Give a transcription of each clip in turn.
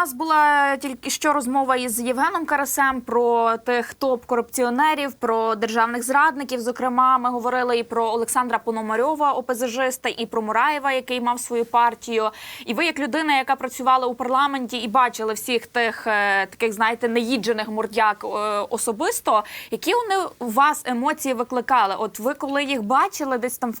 нас була тільки що розмова із Євгеном Карасем про тих топ-корупціонерів, про державних зрадників. Зокрема, ми говорили і про Олександра Пономарьова, ОПЗЖиста, і про Мураєва, який мав свою партію. І ви, як людина, яка працювала у парламенті і бачили всіх тих е, таких, знаєте, неїджених мордяк е, особисто, які вони у вас емоції викликали? От ви коли їх бачили десь там в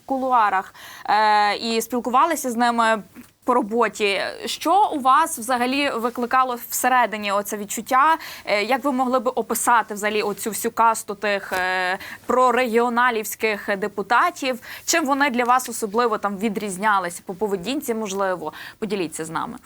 кулуарах е, і спілкувалися з ними по роботі. Що у вас взагалі викликало всередині оце відчуття? Е, Як ви могли би описати взагалі оцю всю касту тих е, прорегіоналівських депутатів? Чим вони для вас особливо там відрізнялися по поведінці? Можливо, поділіться з нами.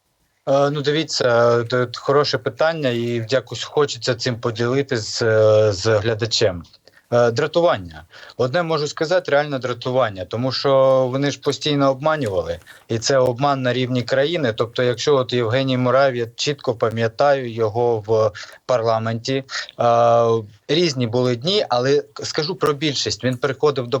Е, Ну, дивіться, хороше питання, і якось хочеться цим поділитися з, з глядачем. Е, Дратування. Одне можу сказати, реально дратування, тому що вони ж постійно обманювали, і це обман на рівні країни. Тобто, якщо от Євгеній Мураєв, я чітко пам'ятаю його в парламенті. Е, Різні були дні, але скажу про більшість. Він приходив до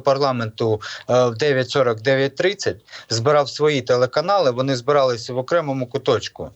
парламенту е, в 9.40-9.30, збирав свої телеканали. Вони збиралися в окремому куточку.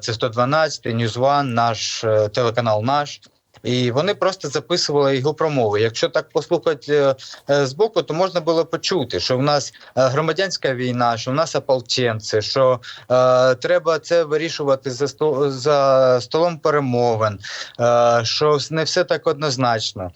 Це 112, News One, наш телеканал наш. І вони просто записували його промови. Якщо так послухати е, е, збоку, то можна було почути, що в нас е, громадянська війна, що в нас ополченці, що е, треба це вирішувати за сто, за столом перемовин, е, що не все так однозначно.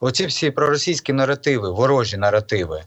Оці всі проросійські наративи, ворожі наративи. Е,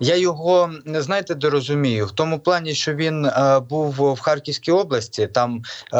я його знаєте, де розумію, в тому плані, що він е, був в Харківській області, там е,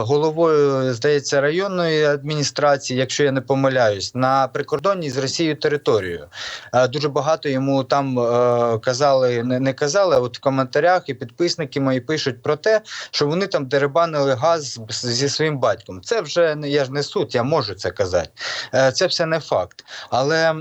головою, здається, районної адміністрації, якщо я не помиляюсь, на прикордонній з Росією територію. Е, дуже багато йому там е, казали, не, казали, а от в коментарях і підписники мої пишуть про те, що вони там деребанили газ зі своїм батьком. Це вже я ж не суд, я можу це казати. Е, це все не факт. Але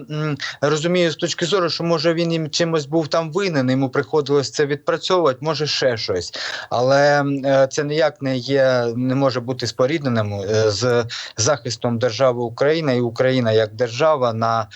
розумію з точки зору, що може він їм чимось був там винен, йому приходилось це відпрацьовувати, може ще щось. Але це ніяк не є, не може бути спорідненим з захистом держави Україна і Україна як держава на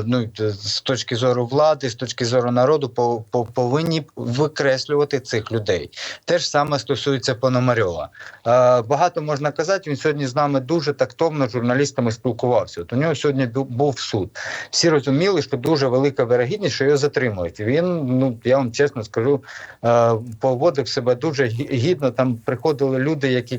е, ну з точки зору влади, з точки зору народу, по, по, повинні викреслювати цих людей. Те ж саме стосується Пономарьова. Е, багато можна казати. Він сьогодні з нами дуже тактовно з журналістами спілкувався. От у нього сьогодні був суд. Всі розуміли, що дуже велика вирогідність, що його затримують. Він, ну я вам чесно скажу, е, поводив себе дуже гі- гідно. Там приходили люди, які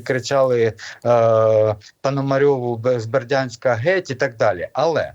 кричали е, Пономарьову «Б- з Бердянська геть і так далі. Але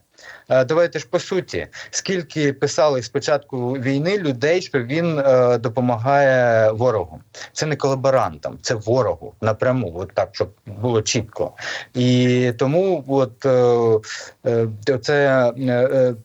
давайте ж по суті, скільки писали спочатку війни людей, що він е, допомагає ворогу. Це не колаборантам, це ворогу напряму, от так, щоб було чітко. І тому, от е, е, це е, е,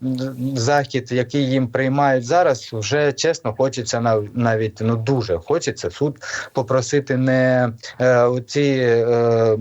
захід, який їм приймають зараз, вже чесно хочеться нав- навіть ну дуже хочеться суд попросити не е, оці е,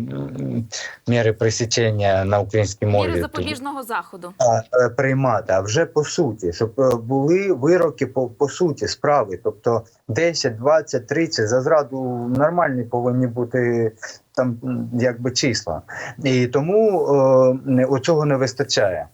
міри пресічення на українській мові. Міри запобіжного заходу. Е, приймати, а вже по суті, щоб е, були вироки по, по суті справи, тобто 10, 20, 30, за зраду нормальні повинні бути там якби числа. І тому е, оцього не вистачає.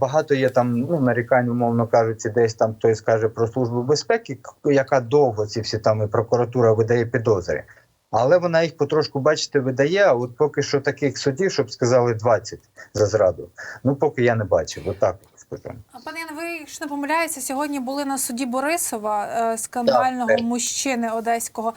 Багато є там ну нарікань, умовно кажучи, десь там хтось скаже про службу безпеки, яка довго ці всі там і прокуратура видає підозри. Але вона їх потрошку, бачите, видає. А от поки що таких судів, щоб сказали 20 за зраду. Ну поки я не бачив. Отак скажу. Пане Яне, якщо не помиляюся, сьогодні були на суді Борисова, е, скандального Так. мужчини одеського.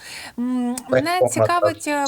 Мене цікавить е,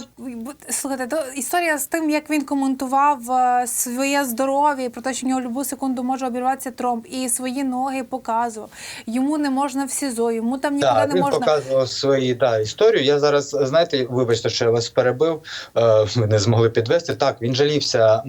слухайте, то історія з тим, як він коментував е, своє здоров'я, про те, що в нього любу секунду може обірватися тромб, і свої ноги показував. Йому не можна в СІЗО, йому там нікуди Так, не він можна. показував свої да, історію. Я зараз, знаєте, вибачте, що я вас перебив, е, ви не змогли підвести. Так, він жалівся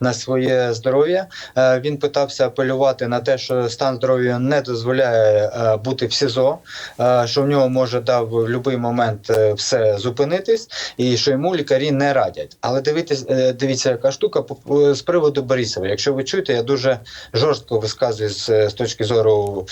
на своє здоров'я. Е, він питався апелювати на те, що стан здоров'я не дозволяє е, бути в СІЗО, е, що в нього може да, в будь-який момент е, все зупинитись, і що йому лікарі не радять. Але дивіться, дивіться, яка штука з приводу Борисова. Якщо ви чуєте, я дуже жорстко висказуюсь з, точки зору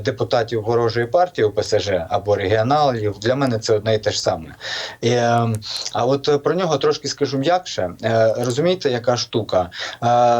депутатів ворожої партії ОПСЖ або регіоналів. Для мене це одне і те ж саме. А от про нього трошки скажу м'якше. Розумієте, яка штука?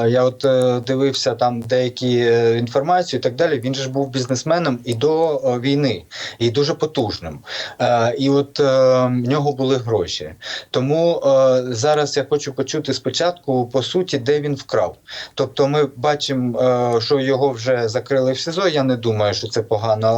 Я от дивився там деякі інформації. Інформацію і так далі. Він же ж був бізнесменом і до е, війни, і дуже потужним. Е, і от е, в нього були гроші. Тому зараз я хочу почути спочатку по суті, де він вкрав. Тобто, ми бачимо, що його вже закрили в СІЗО. Я не думаю, що це погано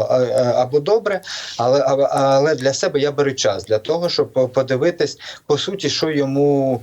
або добре, але, але для себе я беру час для того, щоб подивитись по суті, що йому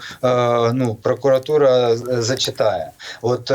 ну, прокуратура зачитає. От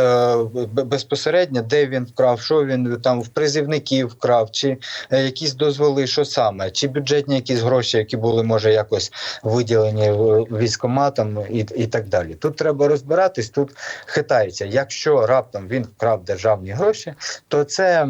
безпосередньо, де він вкрав, що він там в призивників вкрав, чи е, якісь дозволи, що саме, чи бюджетні якісь гроші, які були може якось виділені військоматом і, і так далі. Тут треба розбиратись, тут хитається. Якщо раптом він вкрав державні гроші, то це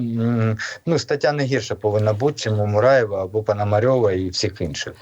ну, стаття не гірша повинна бути, чим у Мураєва або Пономарьова і всіх інших.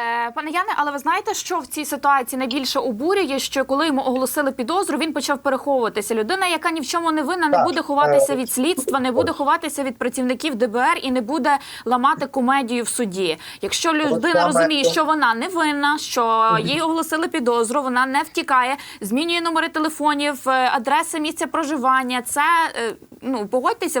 Пане Яне, але ви знаєте, що в цій ситуації найбільше обурює, що коли йому оголосили підозру, він почав переховуватися. Людина, яка ні в чому не винна, не буде ховатися е, від слідства, не буде ховатися від працівників ДБР і не буде ламати комедію в суді. Якщо людина розуміє, що вона не винна, що їй оголосили підозру, вона не втікає, змінює номери телефонів, е, адреси місця проживання. Це е, ну погодьтеся,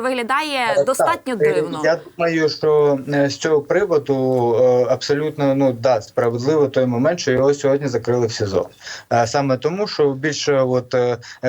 виглядає Так, достатньо так. Е, дивно. Я думаю, що е, з цього приводу е, абсолютно ну да справедливо той момент, що його сьогодні закрили в СІЗО. Саме тому, що більше, от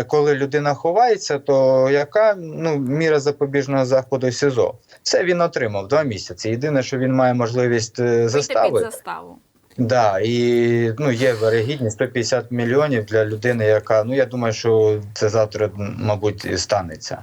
коли людина ховається, то яка ну міра запобіжного заходу СІЗО? Це він отримав два місяці. Єдине, що він має можливість застави. під заставу. Да, і ну є вирогідність 150 мільйонів для людини, яка ну я думаю, що це завтра, мабуть, і станеться.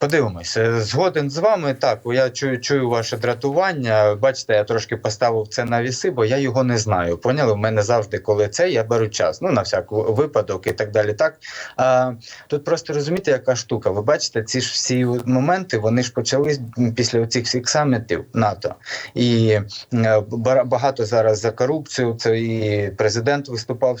Подивимося, згоден з вами. Так, я чую, чую ваше дратування. Бачите, я трошки поставив це на віси, бо я його не знаю. Поняли? У мене завжди, коли це, я беру час. Ну на всяк випадок і так далі. Так а, тут просто розумієте, яка штука. Ви бачите, ці ж всі моменти вони ж почались після цих всіх самітів НАТО. І е, багато зараз за корупцію. Це і президент виступав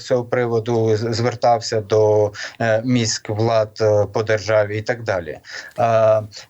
з цього приводу, звертався до е, міськ влад е, по державі і так далі. Е,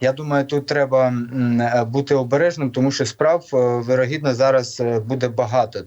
Я думаю, тут треба е, бути обережним, тому що справ е, вирогідно зараз е, буде багато.